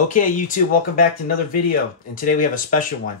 Okay, YouTube, welcome back to another video. And today we have a special one.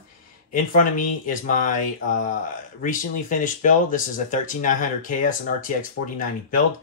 In front of me is my uh, recently finished build. This is a 13900 KS and RTX 4090 build.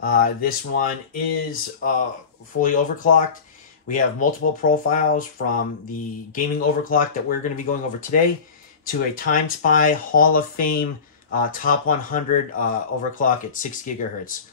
Uh, this one is uh, fully overclocked. We have multiple profiles from the gaming overclock that we're going to be going over today to a Time Spy Hall of Fame uh, top 100 uh, overclock at 6 gigahertz.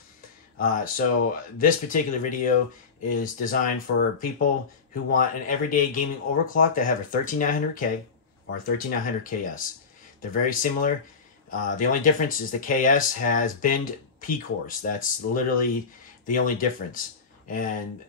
Uh, so this particular video is designed for people who want an everyday gaming overclock that have a 13900K or 13900KS. They're very similar. Uh, the only difference is the KS has binned P cores. That's literally the only difference. And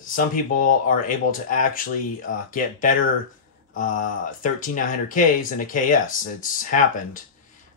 some people are able to actually uh, get better uh, 13900Ks than a KS. It's happened.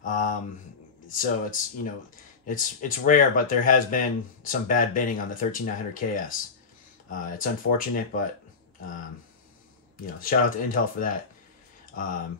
Um, so it's, you know, it's it's rare, but there has been some bad binning on the 13900 KS. Uh, it's unfortunate, but um, you know, shout out to Intel for that. Um,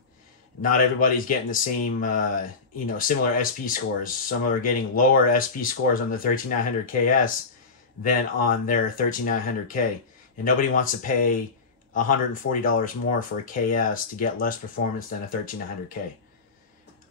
not everybody's getting the same, uh, you know, similar SP scores. Some are getting lower SP scores on the 13900 KS than on their 13900K, and nobody wants to pay $140 more for a KS to get less performance than a 13900K.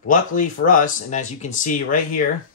Luckily for us, and as you can see right here,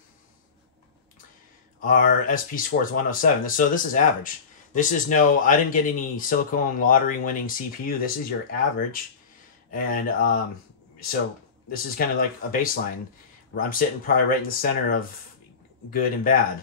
our SP score is 107. So this is average. This is no, I didn't get any silicone lottery winning CPU. This is your average. And um, so this is kind of like a baseline. I'm sitting probably right in the center of good and bad.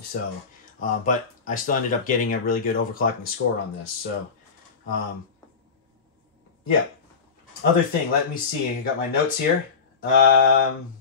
So, uh, but I still ended up getting a really good overclocking score on this. So, um, yeah. Other thing, let me see. I got my notes here. Um,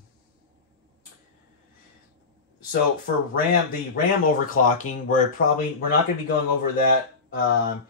so for RAM, the RAM overclocking, we're probably we're not going to be going over that um,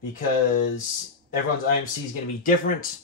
because everyone's IMC is going to be different,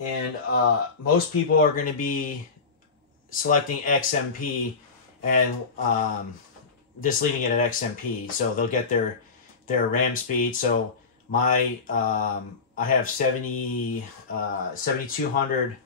and uh, most people are going to be selecting XMP and um, just leaving it at XMP, so they'll get their their RAM speed. So my um, I have 70 uh, 7200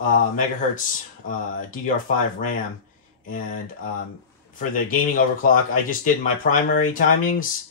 uh, megahertz uh, DDR5 RAM and um, for the gaming overclock, I just did my primary timings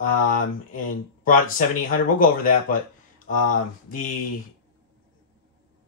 um, and brought it to 7800. We'll go over that, but um, the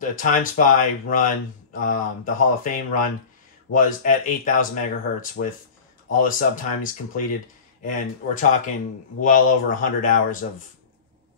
the Time Spy run, um, the Hall of Fame run, was at 8,000 megahertz with all the sub timings completed, and we're talking well over 100 hours of,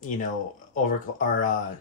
you know, over our uh,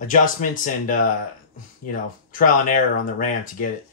adjustments and uh, you know trial and error on the RAM to get it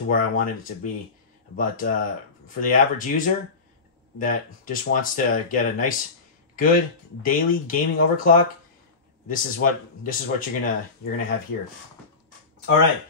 to where I wanted it to be. But uh, for the average user that just wants to get a nice, good daily gaming overclock, this is what this is what you're gonna you're gonna have here. All right.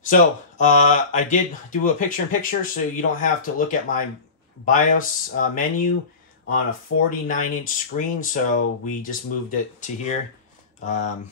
So uh, I did do a picture in picture, so you don't have to look at my BIOS uh, menu on a 49 inch screen. So we just moved it to here. Um,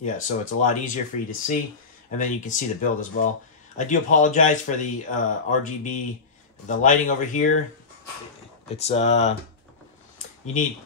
yeah, so it's a lot easier for you to see, and then you can see the build as well. I do apologize for the uh, RGB, the lighting over here. It's uh, you need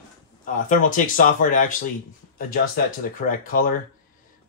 uh, Thermaltake software to actually adjust that to the correct color.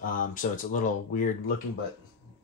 Um, so it's a little weird looking, but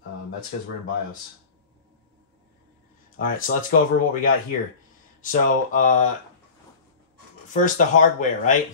um, that's because we're in BIOS. All right, so let's go over what we got here. So uh, first the hardware, right?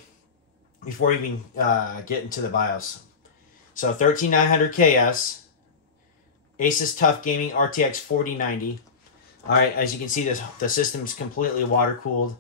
Before we even uh, get into the BIOS. So 13900 KS, Asus TUF Gaming RTX 4090. All right, as you can see, this the system is completely water cooled.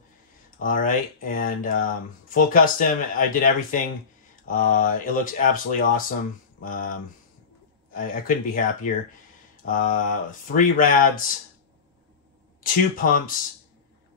All right, and um, full custom. I did everything. Uh, it looks absolutely awesome. Um, I, I, couldn't be happier. Uh, three rads, two pumps,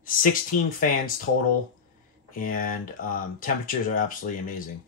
16 fans total, and um, temperatures are absolutely amazing.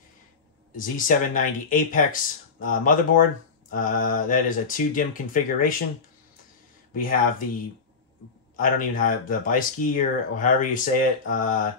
Z790 Apex uh, motherboard. Uh, that is a two DIMM configuration. We have the, I don't even have the Biski or, or however you say it. Uh,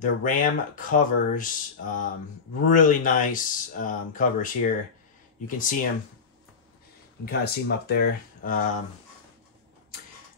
the RAM covers, um, really nice um, covers here. You can see them. You can kind of see them up there. Um,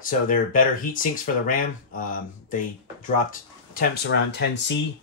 so they're better heat sinks for the RAM. Um, they dropped temps around 10C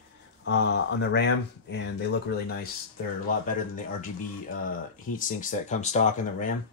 uh, on the RAM, and they look really nice. They're a lot better than the RGB uh, heat sinks that come stock in the RAM.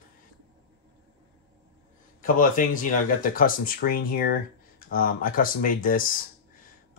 A couple of things, you know, I got the custom screen here. Um, I custom made this.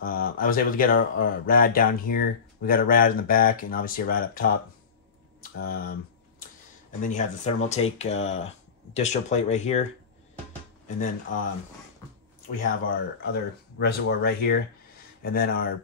Uh, I was able to get our, rad down here. We got a rad in the back and obviously a rad up top. Um, and then you have the Thermaltake uh, distro plate right here. And then um, we have our other reservoir right here. And then our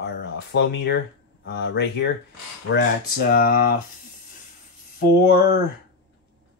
our uh, flow meter uh, right here. We're at uh, four,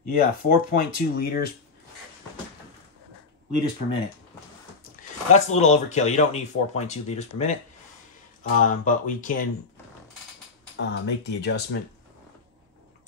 yeah, 4.2 liters liters per minute. That's a little overkill. You don't need 4.2 liters per minute, um, but we can uh, make the adjustment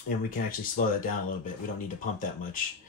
and we can actually slow that down a little bit. We don't need to pump that much.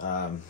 Um,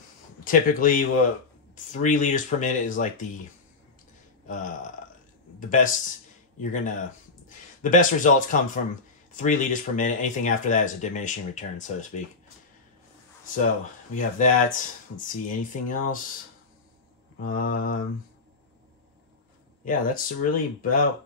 typically, uh, three liters per minute is like the uh, the best you're gonna. The best results come from three liters per minute. Anything after that is a diminishing return, so to speak. So we have that. Let's see anything else. Um, yeah, that's really about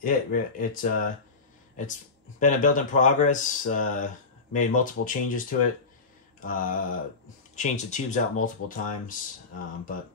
it. It's uh, it's been a build in progress. Uh, made multiple changes to it. Uh, changed the tubes out multiple times, um, but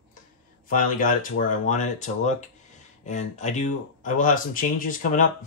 finally got it to where I wanted it to look. And I do, I will have some changes coming up,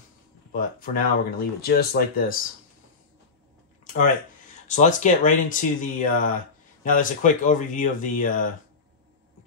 but for now we're going to leave it just like this. All right, so let's get right into the, uh, now there's a quick overview of the uh,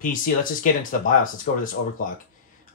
PC. Let's just get into the BIOS. Let's go over this overclock.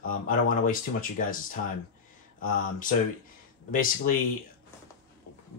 Um, I don't want to waste too much of you guys' time. Um, so basically,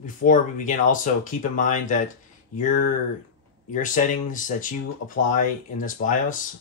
before we begin, also keep in mind that your your settings that you apply in this BIOS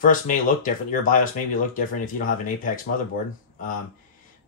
first may look different. Your BIOS may look different if you don't have an Apex motherboard. Um,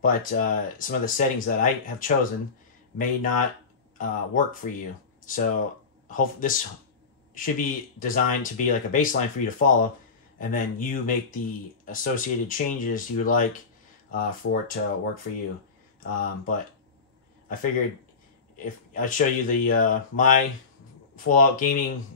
but uh, some of the settings that I have chosen may not uh, work for you. So hope this should be designed to be like a baseline for you to follow, and then you make the associated changes you would like uh, for it to work for you. Um, but I figured if I'd show you the uh, my full out gaming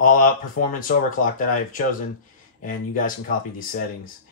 all out performance overclock that I've chosen, and you guys can copy these settings.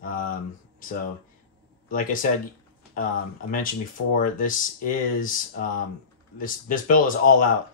Um, so, like I said, um, I mentioned before, this is um, this this build is all out.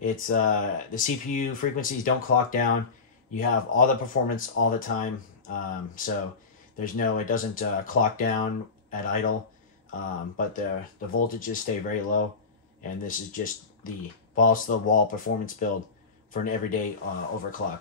It's uh, the CPU frequencies don't clock down. You have all the performance all the time. Um, so there's no, it doesn't uh, clock down at idle, um, but the, the voltages stay very low. And this is just the balls to the wall performance build for an everyday uh, overclock.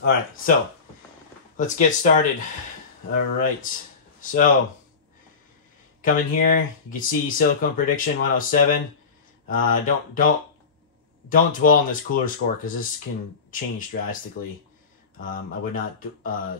All right, so let's get started. All right, so come in here, you can see silicone prediction 107. Uh, don't don't don't dwell on this cooler score because this can change drastically. Um, I would not uh,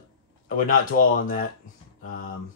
I would not dwell on that. Um,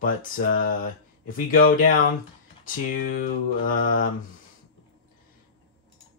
but uh, if we go down to um,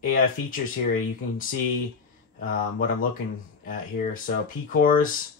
AI features here, you can see um, what I'm looking at here. So P cores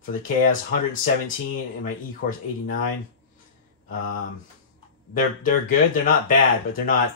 for the KS 117 and my E cores 89. Um, they're they're good. They're not bad, but they're not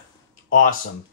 awesome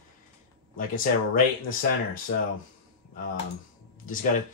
like I said, we're right in the center. So um, just got to.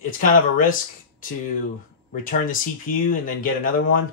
It's kind of a risk to return the CPU and then get another one,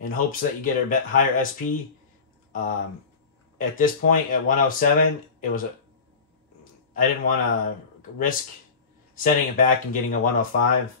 in hopes that you get a higher SP. Um, at this point, at 107, it was a. I didn't want to risk setting it back and getting a 105.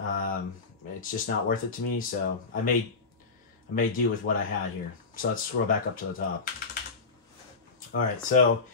Um, it's just not worth it to me. So I made, I made do with what I had here. So let's scroll back up to the top. All right, so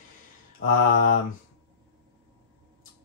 um,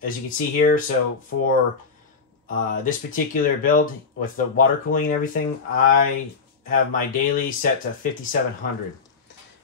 as you can see here, so for uh, this particular build with the water cooling and everything, I have my daily set to 5700.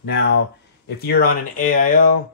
Now, if you're on an AIO,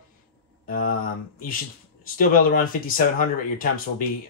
um, you should still be able to run 5700, but your temps will be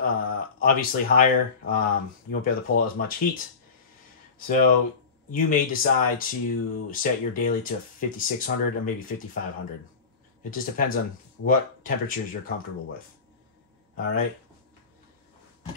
uh, obviously higher. Um, you won't be able to pull out as much heat. So you may decide to set your daily to 5600 or maybe 5500 it just depends on what temperatures you're comfortable with. All right?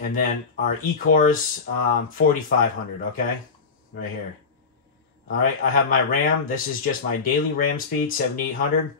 And then our e-cores um, 4500 okay? Right here. All right? I have my ram. This is just my daily ram speed 7800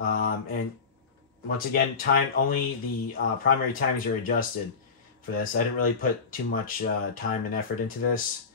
um, and once again time only the uh, primary times are adjusted for this i didn't really put too much uh, time and effort into this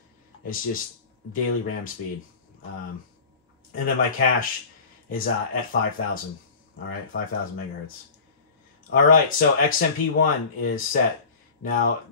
it's just daily RAM speed. Um, and then my cache is uh, at 5,000. All right, 5,000 megahertz. All right, so XMP1 is set. Now,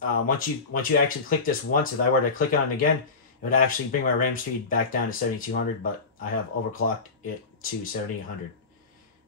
uh, once you once you actually click this once, if I were to click on it again, it would actually bring my RAM speed back down to 7200, but I have overclocked it to 7800.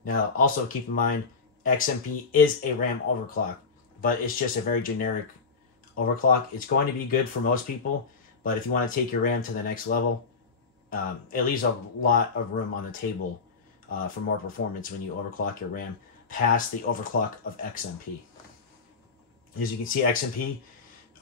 Now, also keep in mind, XMP is a RAM overclock, but it's just a very generic overclock. It's going to be good for most people, but if you want to take your RAM to the next level, um, it leaves a lot of room on the table uh, for more performance when you overclock your RAM past the overclock of XMP. As you can see, XMP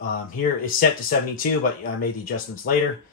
um, here is set to 72, but I made the adjustments later.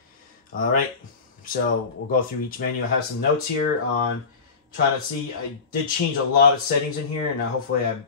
All right, so we'll go through each menu. I have some notes here on trying to see. I did change a lot of settings in here, and I, hopefully I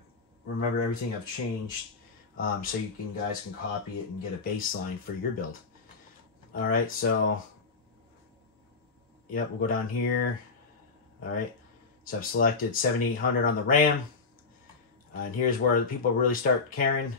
remember everything I've changed um, so you can guys can copy it and get a baseline for your build. All right, so yep, we'll go down here. All right, so I've selected 7800 on the RAM. And here's where people really start caring.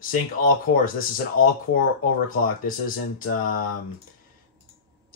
Sync all cores. This is an all core overclock. This isn't um,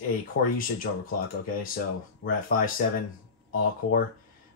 a core usage overclock. Okay, so we're at 5.7 all core.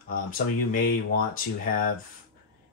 Um, some of you may want to have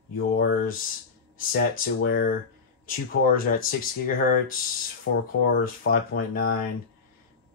yours set to where two cores are at 6 gigahertz, four cores 5.9,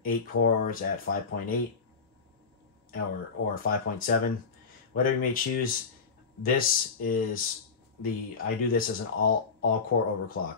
eight cores at 5.8 or, or 5.7. Whatever you may choose, this is the, I do this as an all, all core overclock.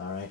All right.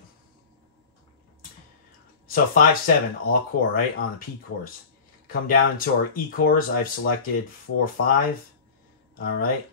So five seven all core, right, on the P cores. Come down to our E cores. I've selected 4, 5. All right.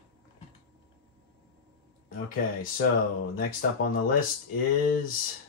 Okay, so next up on the list is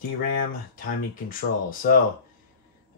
DRAM timing control. So,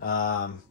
um,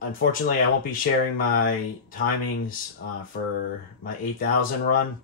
unfortunately, I won't be sharing my timings uh, for my 8000 run.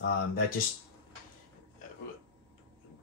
Um, that just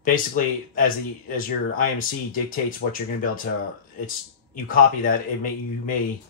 basically as the as your IMC dictates what you're going to be able to. It's you copy that. It may you may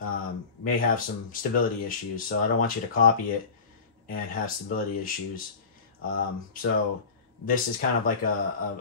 um, may have some stability issues. So I don't want you to copy it and have stability issues. Um, so this is kind of like a,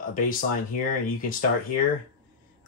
a, a, baseline here, and you can start here.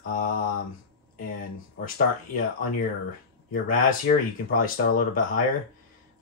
Um, and or start yeah on your your RAS here. You can probably start a little bit higher.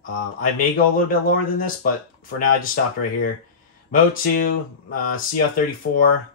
Uh, I may go a little bit lower than this, but for now I just stopped right here. 2, uh, CR34,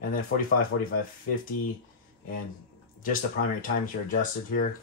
and then 45, 45, 50, and just the primary times are adjusted here.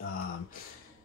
Um,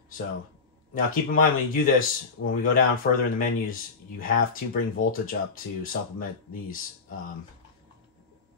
so now keep in mind when you do this, when we go down further in the menus, you have to bring voltage up to supplement these um,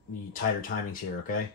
the tighter timings here, okay?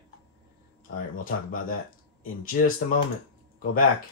All right, we'll talk about that in just a moment. Go back.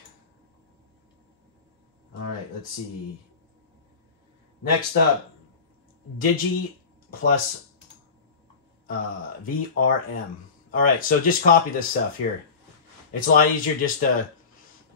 All right, let's see. Next up, Digi plus uh, VRM. All right, so just copy this stuff here. It's a lot easier just to,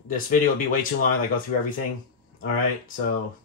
this video would be way too long. I go through everything. All right, so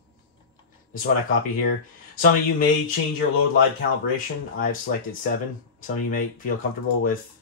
this is what I copy here. Some of you may change your load line calibration. I've selected seven. Some of you may feel comfortable with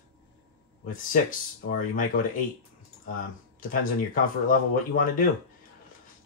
with six, or you might go to eight. Um, depends on your comfort level, what you want to do.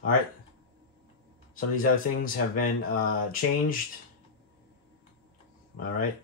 All right. Some of these other things have been uh, changed. All right.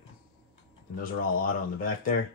And those are all auto in the back there.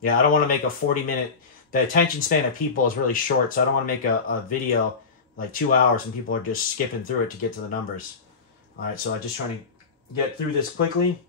Yeah, I don't want to make a 40 minute, the attention span of people is really short, so I don't want to make a, a video like two hours and people are just skipping through it to get to the numbers. All right, so I'm just trying to get through this quickly.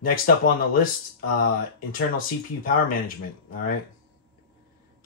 Next up on the list, uh, internal CPU power management. All right.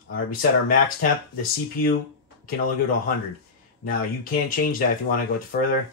All right, we set our max temp. The CPU can only go to 100. Now, you can change that if you want to go further.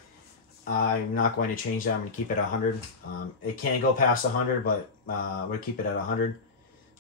I'm not going to change that. I'm going to keep it at 100. Um, it can't go past 100, but uh, we'll keep it at 100.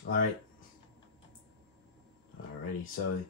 All right. Alrighty, so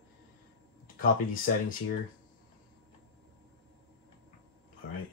copy these settings here. All right.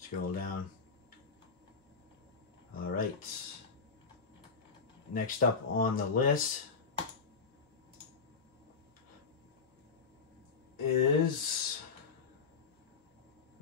Scroll down. All right. Next up on the list is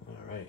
all right.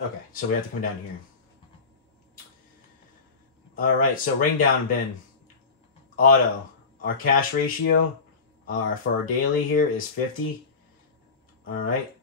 Okay, so we have to come down here. All right, so ring down bin, auto. Our cache ratio, our for our daily here is 50. All right,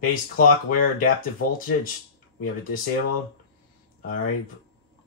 base clock wear adaptive voltage, we have it disabled. All right,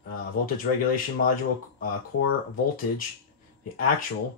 uh, voltage regulation module uh, core voltage, the actual,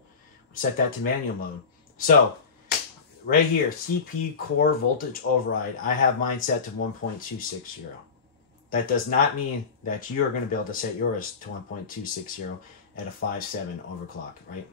set that to manual mode. So right here, CP core voltage override, I have mine set to 1.260. That does not mean that you are going to be able to set yours to 1.260 at a 5.7 overclock, right?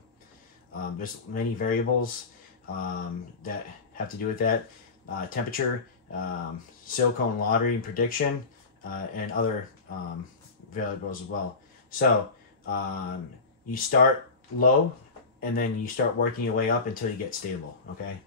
Um, there's many variables um, that have to do with that. Uh, temperature, um, silicone lottery prediction, uh, and other um, variables as well. So um, you start low and then you start working your way up until you get stable, okay?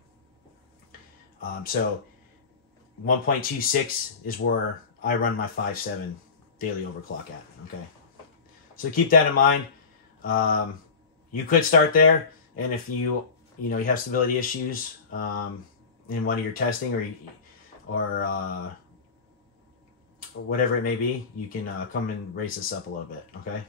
Um, so 1.26 is where I run my 5.7 daily overclock at, okay? So keep that in mind. Um, you could start there, and if you you know you have stability issues um, in one of your testing or you, or uh, whatever it may be, you can uh, come and raise this up a little bit, okay?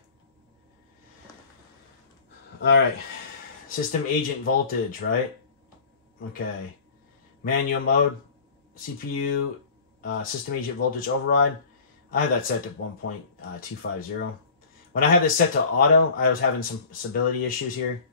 All right, system agent voltage, right? Okay, manual mode, CPU, uh, system agent voltage override. I have that set to 1.250. When I have this set to auto, I was having some stability issues here.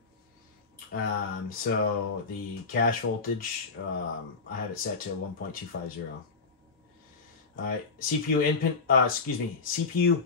Um, so the cache voltage, um, I have it set to 1.250. Right, CPU input, uh, excuse me, CPU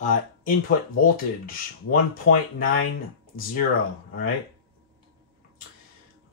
uh, input voltage 1.90. All right.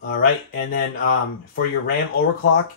All right, and then um, for your RAM overclock,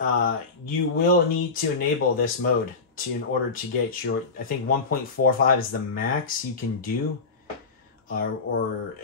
uh, you will need to enable this mode to in order to get your. I think 1.45 is the max you can do, or or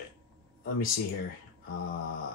let me see here. Uh,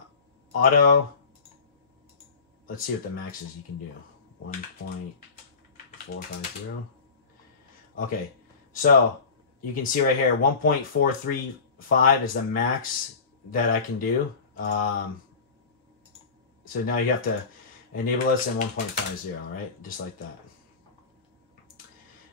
auto. Let's see what the max is you can do. 1.450. Okay, so you can see right here 1.435 is the max that I can do. Um, so now you have to enable this in 1.50, right? Just like that.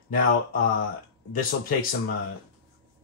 Now, uh, this will take some uh,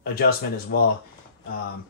adjustment as well. Um,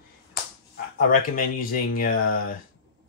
I recommend using, uh,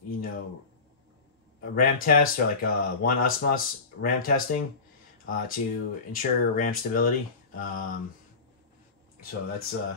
you know, a RAM test or like a 1usmus RAM testing uh, to ensure RAM stability. Um, so that's uh,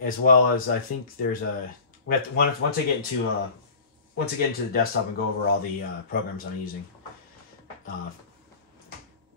as well as I think there's a we have to, once once I get into uh, once I get into the desktop and go over all the uh, programs I'm using uh,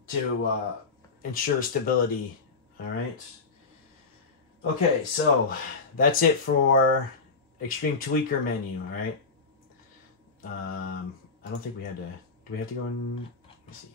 to uh, ensure stability. All right. Okay, so that's it for extreme tweaker menu. All right. Um, I don't think we had to. Do we have to go in? Let me see.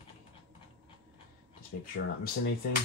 Make sure I'm not missing anything.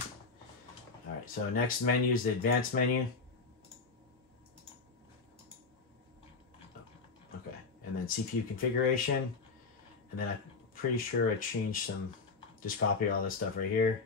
All right. So next menu is the advanced menu. Okay, and then CPU configuration, and then I'm pretty sure I changed some. Just copy all this stuff right here.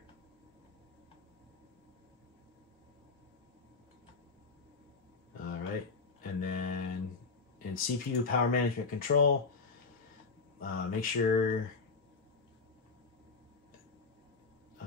All right, and then in CPU power management control, uh, make sure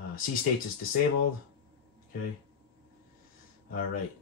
uh, C states is disabled. Okay. All right.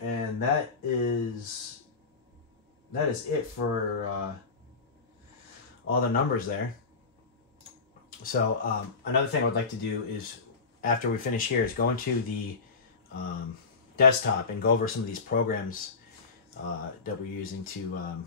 And that is that is it for uh, all the numbers there. So um, another thing I would like to do is after we finish here is go into the um, desktop and go over some of these programs uh, that we're using to um,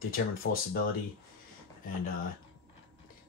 determine full stability. And uh,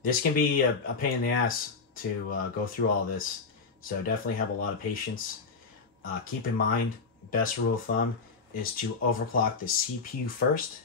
this can be a, a, pain in the ass to uh, go through all this. So definitely have a lot of patience. Uh, keep in mind, best rule of thumb is to overclock the CPU first,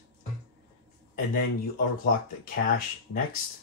and then you overclock the cache next,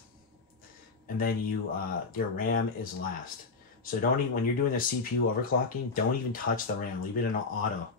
and then you uh, your RAM is last. So don't even when you're doing the CPU overclocking, don't even touch the RAM. Leave it in auto.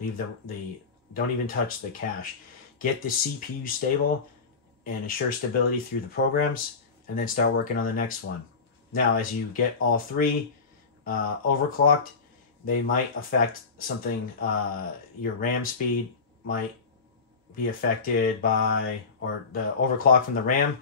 Leave the the don't even touch the cache. Get the CPU stable and ensure stability through the programs, and then start working on the next one. Now, as you get all three uh, overclocked, they might affect something. Uh, your RAM speed might be affected by, or the overclock from the RAM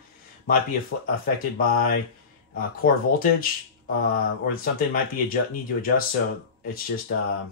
might be affected by uh, core voltage uh, or something might be adjust, need to adjust. So it's just uh,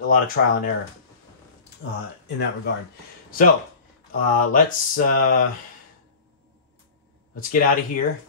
a lot of trial and error uh, in that regard. So uh, let's let's get out of here.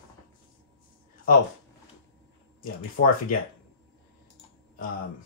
Oh, yeah, before I forget. Um,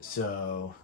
so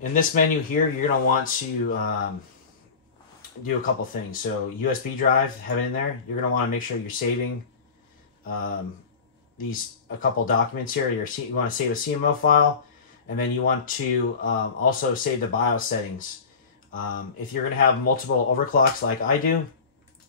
in this menu here, you're gonna want to um, do a couple things. So USB drive, have it in there. You're gonna want to make sure you're saving um, these a couple documents here. You're, you want to save a CMO file, and then you want to um, also save the BIOS settings. Um, if you're gonna have multiple overclocks like I do,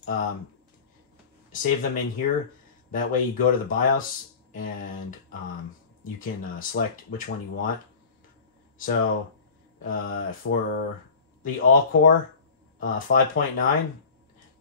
um, save them in here. That way you go to the BIOS and um, you can uh, select which one you want. So uh, for the all core uh, 5.9,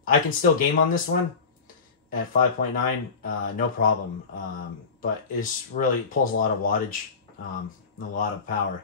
I can still game on this one at 5.9, uh, no problem. Um, but it's really pulls a lot of wattage, um, a lot of power.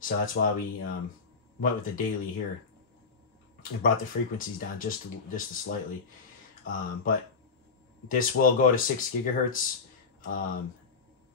So that's why we um, went with the daily here and brought the frequencies down just just slightly. Um, but this will go to six gigahertz, um,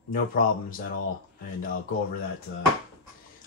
no problems at all, and I'll go over that. Uh,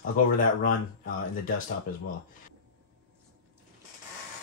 I'll go over that run uh, in the desktop as well.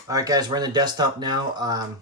All right, guys, we're in the desktop now. Um,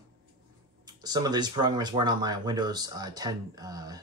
some of these programs weren't on my Windows uh, 10 uh,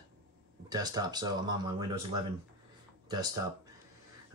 desktop, so I'm on my Windows 11 desktop.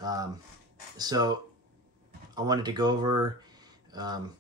Um, so I wanted to go over um,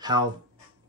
how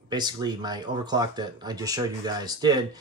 basically my overclock that I just showed you guys did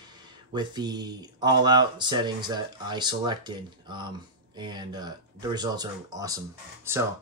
with the all out settings that I selected. Um, and uh, the results are awesome. So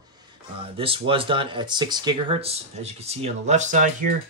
uh, this was done at 6 gigahertz. As you can see on the left side here,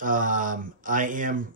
um, I am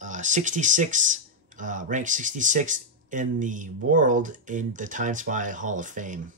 uh, 66, uh, ranked 66 in the world in the Time Spy Hall of Fame.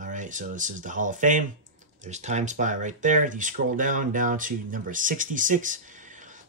All right, so this is the Hall of Fame. There's Time Spy right there. You scroll down, down to number 66,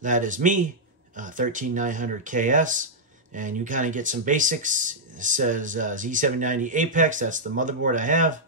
that is me, uh, 13900KS. And you kind of get some basics. It says uh, Z790 Apex, that's the motherboard I have.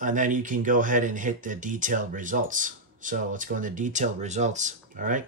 And then you can go ahead and hit the detailed results. So let's go into detailed results, all right?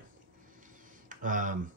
Um,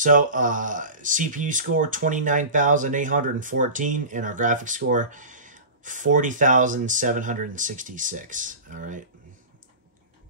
so uh, CPU score 29,814 and our graphics score 40,766. All right.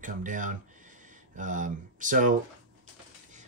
Come down. Um, so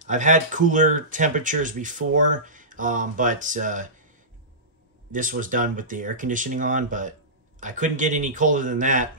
I've had cooler temperatures before, um, but uh, this was done with the air conditioning on, but I couldn't get any colder than that.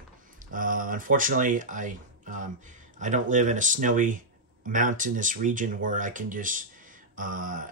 Uh, unfortunately, I um, I don't live in a snowy mountainous region where I can just uh,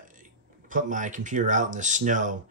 put my computer out in the snow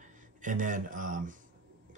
and then um,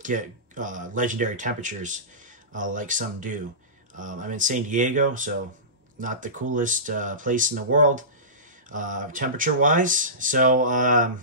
get uh, legendary temperatures uh, like some do. Um, I'm in San Diego, so not the coolest uh, place in the world uh, temperature wise. So um,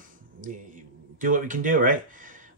do what we can do, right?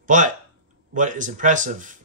But what is impressive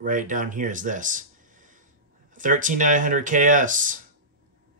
right down here is this 13900 KS,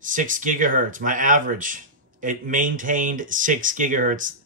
6 gigahertz, my average. It maintained 6 gigahertz,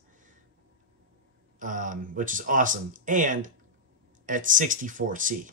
um, which is awesome. And at 64C.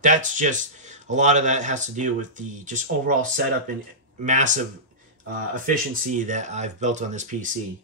That's just a lot of that has to do with the just overall setup and massive uh, efficiency that I've built on this PC.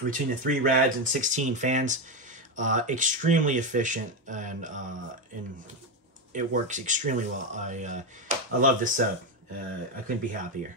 Between the three rads and 16 fans, uh, extremely efficient and uh, and it works extremely well. I uh, I love this setup. Uh, I couldn't be happier.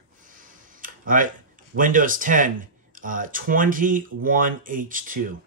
All right, Windows 10, uh, 21H2.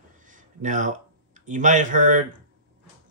Now, you might have heard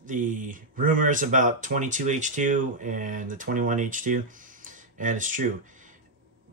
the rumors about 22H2 and the 21H2, and it's true.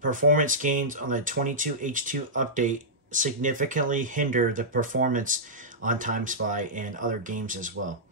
Performance gains on the 22H2 update significantly hinder the performance on Time Spy and other games as well.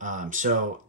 Um, so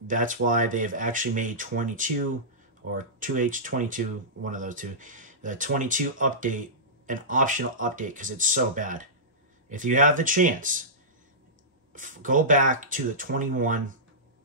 that's why they've actually made 22 or 2H22, one of those two, the 22 update an optional update because it's so bad. If you have the chance, go back to the 21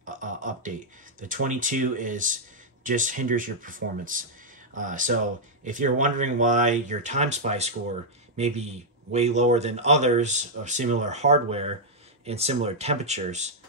uh, uh, update. The 22 is just hinders your performance. Uh, so if you're wondering why your Time Spy score may be way lower than others of similar hardware and similar temperatures,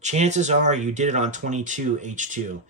chances are you did it on 22H2.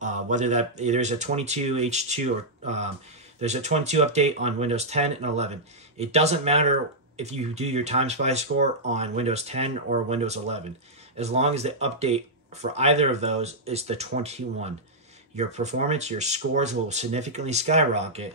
Uh, whether that there's a 22H2 or um, there's a 22 update on Windows 10 and 11. It doesn't matter if you do your Time Spy score on Windows 10 or Windows 11, as long as the update for either of those is the 21. your performance, your scores will significantly skyrocket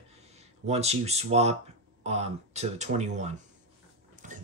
once you swap um, to the 21.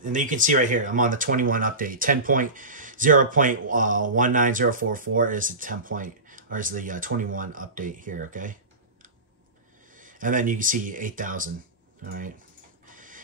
And you can see right here, I'm on the 21 update. 10.0.19044 uh, is the 10 point, or is the uh, 21 update here, okay? And then you can see 8,000, all right?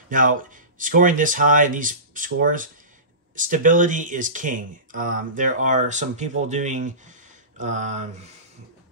Now, scoring this high in these scores, stability is king. Um, there are some people doing, um,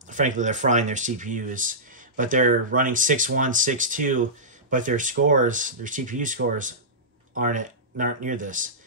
frankly, they're frying their CPUs, but they're running 6.1, 6.2, but their scores, their CPU scores, aren't aren't near this,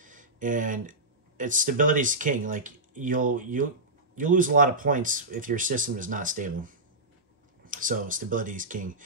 and it's stability is king. Like you'll you you'll lose a lot of points if your system is not stable. So stability is king.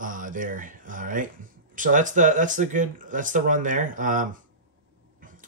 Uh, there, all right. So that's the that's the good that's the run there. Um,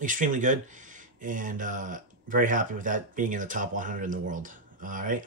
extremely good, and uh, very happy with that being in the top 100 in the world. All right.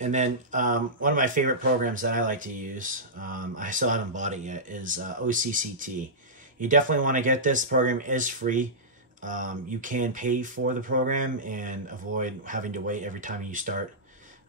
And then um, one of my favorite programs that I like to use, um, I still haven't bought it yet, is uh, OCCT. You definitely want to get this. The program is free. Um, you can pay for the program and avoid having to wait every time you start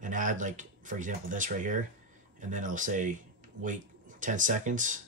an ad, like, for example, this right here. And then it'll say, wait 10 seconds.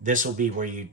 This will be where you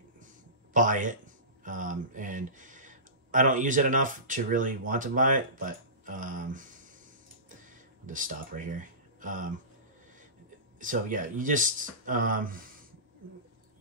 buy it. Um, and I don't use it enough to really want to buy it, but um, I'll just stop right here. Um, so yeah, you just um,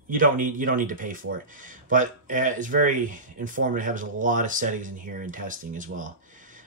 you don't need you don't need to pay for it, but uh, it's very informative. It has a lot of settings in here and testing as well.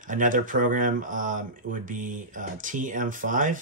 Another program um, would be uh, TM5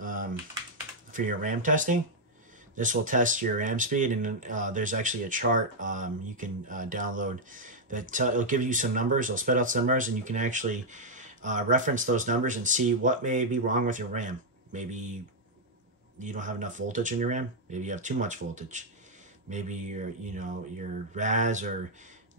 um, for your RAM testing. This will test your RAM speed, and uh, there's actually a chart um, you can uh, download that it'll give you some numbers. It'll spit out some numbers, and you can actually uh, reference those numbers and see what may be wrong with your RAM. Maybe you don't have enough voltage in your RAM. Maybe you have too much voltage. Maybe your you know your RAS or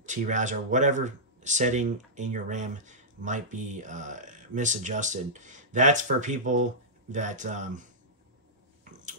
TRAS or whatever setting in your RAM might be uh, misadjusted. That's for people that um,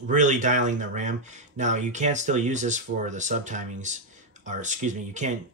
really dialing the RAM. Now you can still use this for the subtimings, or excuse me, you can't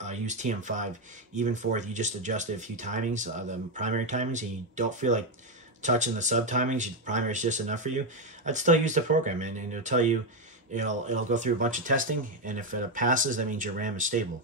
uh, use TM5 even for if you just adjust it a few timings, uh, the primary timings, and you don't feel like touching the sub timings, primary is just enough for you. I'd still use the program, and, and it'll tell you, it'll it'll go through a bunch of testing, and if it passes, that means your RAM is stable.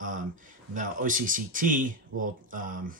Um, now OCCT will um,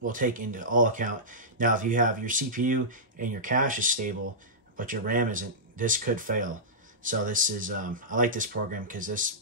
will take into all account. Now, if you have your CPU and your cache is stable, but your RAM isn't, this could fail. So this is, um, I like this program because this,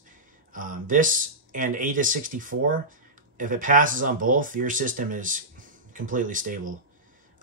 um, this and AIDA64, if it passes on both, your system is completely stable.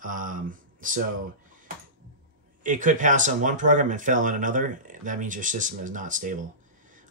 Um, so it could pass on one program and fail on another. That means your system is not stable.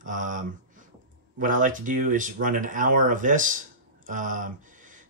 Um, what I like to do is run an hour of this. Um,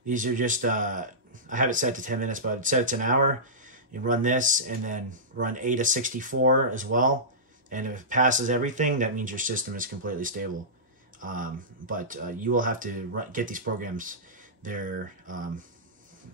these are just, uh, I have it set to 10 minutes, but set it to an hour you run this and then run AIDA64 as well. And if it passes everything, that means your system is completely stable. Um, but uh, you will have to run, get these programs. They're um,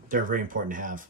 they're very important to have.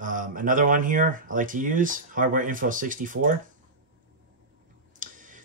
Um, another one here I like to use Hardware Info 64.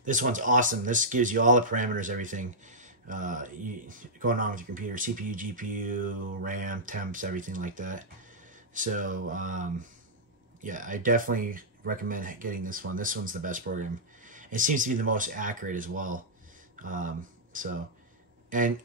This one's awesome. This gives you all the parameters, everything uh, you, going on with your computer, CPU, GPU, RAM, temps, everything like that. So um, yeah, I definitely recommend getting this one. This one's the best program. It seems to be the most accurate as well. Um, so, and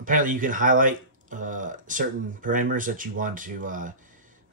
apparently you can highlight uh, certain parameters that you want to uh,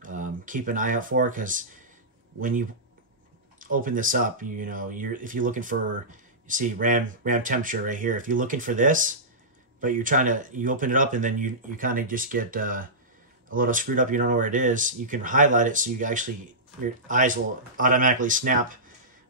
um, keep an eye out for because when you open this up, you, know, you're if you're looking for, see RAM RAM temperature right here. If you're looking for this, but you're trying to you open it up and then you you kind of just get uh, a little screwed up, you don't know where it is, you can highlight it so you actually, your eyes will automatically snap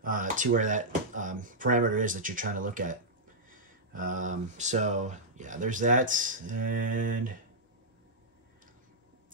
uh, to where that um, parameter is that you're trying to look at. Um, so yeah, there's that. And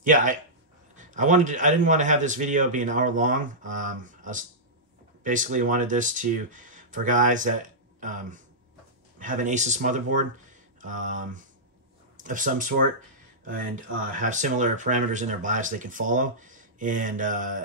yeah, I, I wanted to, I didn't want to have this video be an hour long. Um, I was basically wanted this to, for guys that um, have an Asus motherboard um, of some sort, and uh, have similar parameters in their BIOS they can follow. And uh,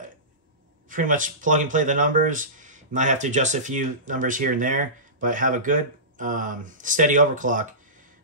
pretty much plug and play the numbers. You might have to adjust a few numbers here and there, but have a good um, steady overclock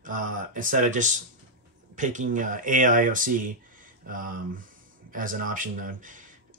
uh, instead of just picking uh, AIOC. Um, as an option.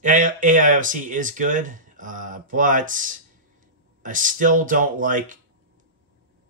A- AIOC is good, uh, but I still don't like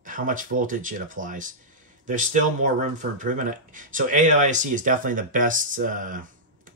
how much voltage it applies. There's still more room for improvement. So AIOC is definitely the best uh,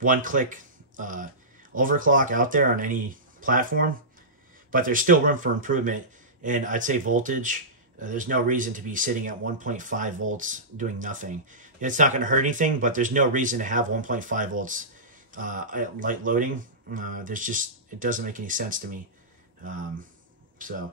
one-click uh, overclock out there on any platform, but there's still room for improvement. And I'd say voltage. Uh, there's no reason to be sitting at 1.5 volts doing nothing. It's not going to hurt anything, but there's no reason to have 1.5 volts uh, light loading. Uh, there's just it doesn't make any sense to me. Um, so,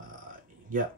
uh, yeah,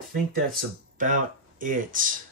I think that's about it.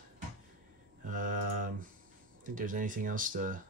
Um, I think there's anything else to.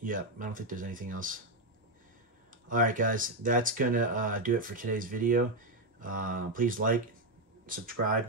Yeah, I don't think there's anything else. All right, guys, that's gonna uh, do it for today's video. Uh, please like, subscribe,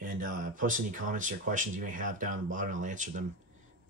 and uh, post any comments or questions you may have down the bottom. I'll answer them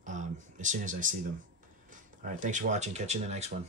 um, as soon as I see them. All right, thanks for watching. Catch you in the next one.